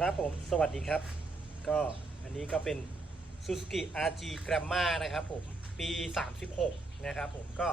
ครับผม สวัสดีครับ ก็อันนี้ก็เป็น Suzuki RG Gramma นะครับผม ปี 36 นะครับผมก็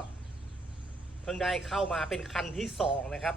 เพิ่งได้เข้ามาเป็นคันที่ 2 นะครับ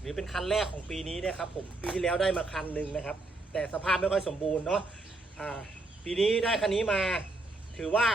หรือเป็นคันแรกของปีนี้นะครับผม ปีที่แล้วได้มาคันหนึ่งนะครับ แต่สภาพไม่ค่อยสมบูรณ์เนาะปีนี้ได้คันนี้มาถือว่า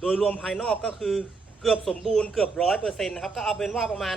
โดยรวมภายนอกก็คือเกือบสมบูรณ์เกือบร้อยเปอร์เซ็นต์นะครับ ก็เอาเป็นว่าประมาณ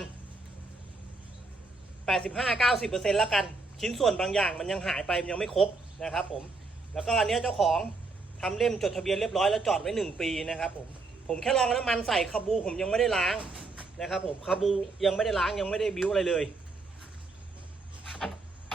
85-90%แล้วกัน ชิ้นส่วนบางอย่างมันยังหายไปมันยังไม่ครบนะครับผมแล้วก็อันนี้เจ้าของทำเล่มจดทะเบียนเรียบร้อยแล้วจอดไว้ 1 ปีนะครับผมผมแค่ลองน้ำมันใส่คาบูผมยังไม่ได้ล้างนะครับผมคาบูยังไม่ได้ล้างยังไม่ได้บิ้วอะไรเลย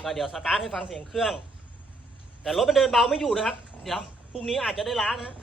ก็เดี๋ยวสตาร์ทให้ฟังเสียงเครื่อง แต่รถมันเดินเบาไม่อยู่นะครับ เดี๋ยวพรุ่งนี้อาจจะได้ล้างนะฮะ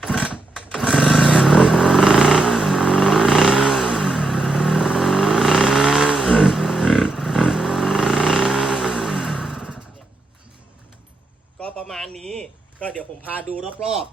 ก็ประมาณนี้ ก็เดี๋ยวผมพาดูรอบ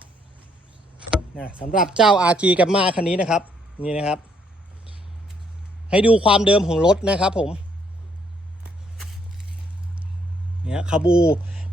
ๆนะสำหรับเจ้า RG กัมมาคันนี้นะครับ นี่นะครับ ให้ดูความเดิมของรถนะครับผมเนี่ยคาบู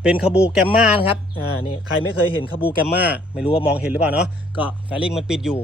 เป็นคาบูแกมมานะครับอ่านี่ใครไม่เคยเห็นคาบูแกมมาไม่รู้ว่ามองเห็นหรือเปล่าเนาะก็แฟลิงมันปิดอยู่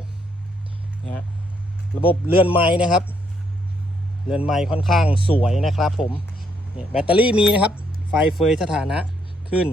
นะฮะระบบเลื่อนไม้นะครับ เลื่อนไม้ค่อนข้างสวยนะครับผมเนี่ยแบตเตอรี่มีนะครับ ไฟเฟยสถานะขึ้น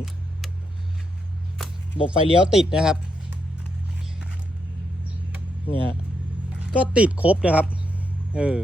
บบ ไฟเลี้ยวติดนะครับ เนี่ย ก็ติดครบนะครับ เออ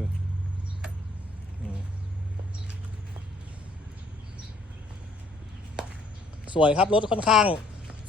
สวยครับ รถค่อนข้าง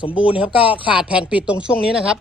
สมบูรณ์ครับก็ขาดแผ่นปิดตรงช่วงนี้นะครับ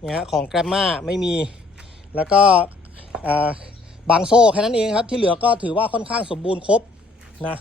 เนี่ยฮะของแกรมมาไม่มี แล้วก็อ่าบางโซ่แค่นั้นเองครับ ที่เหลือก็ถือว่าค่อนข้างสมบูรณ์ครบนะ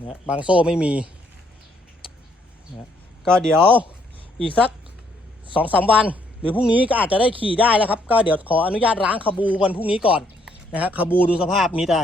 เนี่ยบางโซ่ไม่มี ก็เดี๋ยวอีกสักสองสามวัน หรือพรุ่งนี้ก็อาจจะได้ขี่ได้แล้วครับ ก็เดี๋ยวขออนุญาตล้างคาบูวันพรุ่งนี้ก่อนนะฮะคาบูดูสภาพมีแต่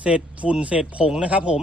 เศษฝุ่นเศษผงนะครับ ผม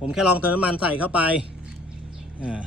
ผมแค่ลองเติมน้ำมันใส่เข้าไปอ่า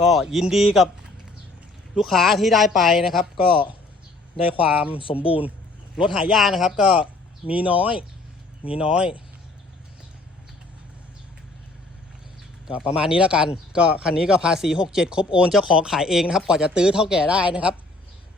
ก็ยินดีกับลูกค้าที่ได้ไปนะครับ ก็ได้ความสมบูรณ์รถหายากนะครับ ก็มีน้อย มีน้อย ก็ประมาณนี้แล้วกัน ก็คันนี้ก็ภาษี67 ครบโอนเจ้าของขายเองนะครับกว่าจะตื้อเท่าแก่ได้นะครับ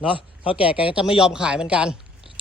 เนาะเท่าแก่แกก็จะไม่ยอมขายเหมือนกัน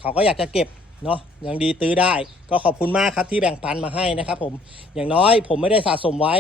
เขาก็อยากจะเก็บเนาะยังดีตื้อได้ ก็ขอบคุณมากครับที่แบ่งปันมาให้นะครับ ผมอย่างน้อยผมไม่ได้สะสมไว้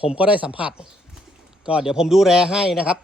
ผมก็ได้สัมผัส ก็เดี๋ยวผมดูแลให้นะครับ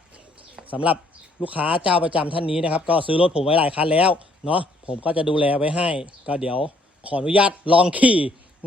สำหรับลูกค้าเจ้าประจำท่านนี้นะครับ ก็ซื้อรถผมไว้หลายคันแล้วเนาะผมก็จะดูแลไว้ให้ ก็เดี๋ยวขออนุญาตลองขี่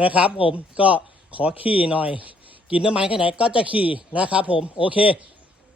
นะครับ ผมก็ขอขี่หน่อย กินน้ำมันแค่ไหนก็จะขี่นะครับผมโอเค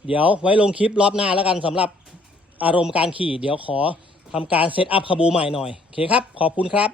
เดี๋ยวไว้ลงคลิปรอบหน้าแล้วกันสำหรับอารมณ์การขี่ เดี๋ยวขอทำการเซตอัพคาบูใหม่หน่อยโอเคครับ ขอบคุณครับ